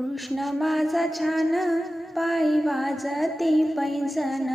कृष्ण माझा छान पायी वाजते पैंजण.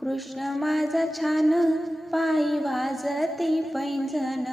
कृष्ण माझा छान पायी वाजते पैंजण.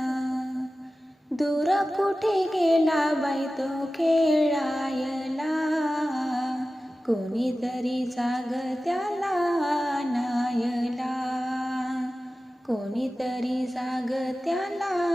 दूर कुठे गेला बाई तो खेळायला? कोणीतरी जाग त्याला नायला. कोणीतरी जाग त्याला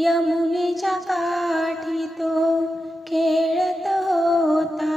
यमुनेच्या काठी तो खेळत होता.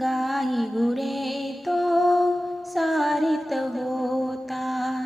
गाई गुरे तो सारित होता.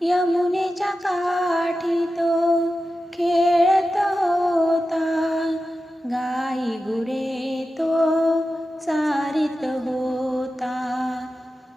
यमुनेच्या काठी तो खेळत होता. गाई गुरे तो सारित होता.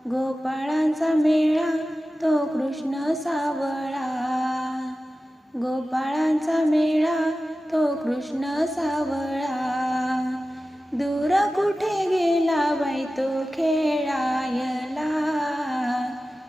गोपाळांचा मेळा तो कृष्ण सावळा गोपाळांचा मेळा तो कृष्ण सावळा. दूर कुठे गेला बाई तो खेळायला?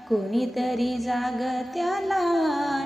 कोणीतरी जाग त्याला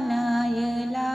नायला.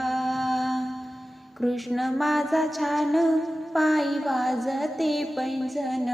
कृष्ण माझा छान पायी वाजते पैंजण.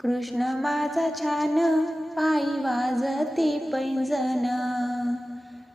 कृष्ण माझा छान पायी वाजते पैंजण.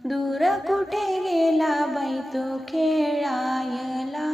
दूर कुठे गे बाई तो खेळायला.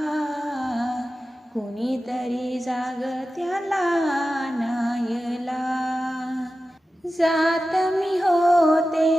कुणीतरी जाग त्याला नायला जात मी होते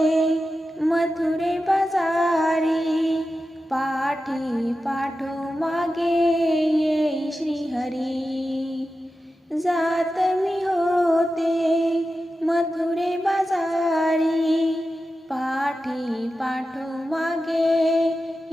मथुरे बाजारी. पाठी पाठो मागे ये श्रीहरी. जात मी होते मथुरे बाजारी. पाठी पाठो मागे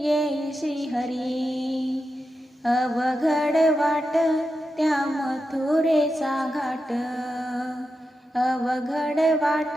ये श्रीहरी. अवघड वाट त्या मथुरेचा घाट. अवघड वाट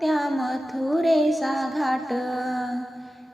त्या मथुरेचा घाट.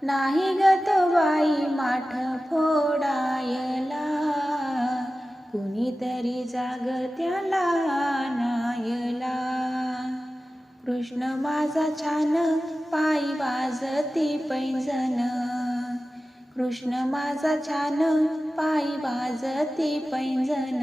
नाही गत बाई माठ फोडायला. कुणीतरी जाग त्याला नायला. कृष्ण माझा छान पायी वाजती पैंजण. कृष्ण माझा छान पायी वाजती पैंजन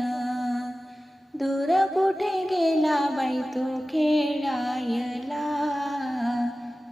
दूर कुठे गेला बाई तू खेळायला?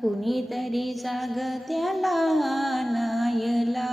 कुणीतरी जाग त्याला नायला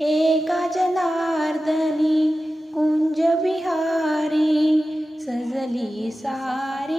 एका जनार्दनी कुंज बिहारी सजली सारी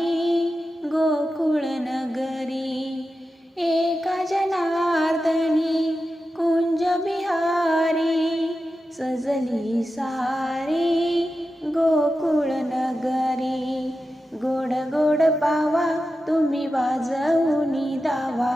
सजली सारी गोकुळ नगरी. गोड गोड पावा तुम्ही वाजवूनी दावा.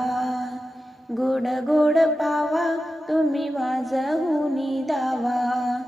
गोड गोड पावा तुम्ही वाजवूनी दावा.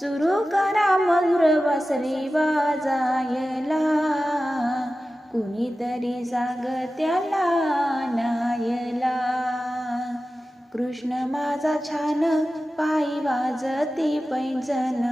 सुरू करा मधुर वासरी वाजायला. कुणीतरी जाग त्याला ना कृष्ण माझा छान पायी वाजती पैंजण.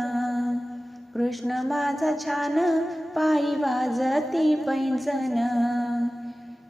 कृष्ण माझा छान पायी वाजते पैंजण.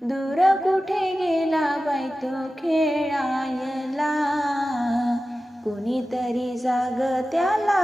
दूर कुठे गेला बाय तो खेळायला? कुणीतरी जाग त्याला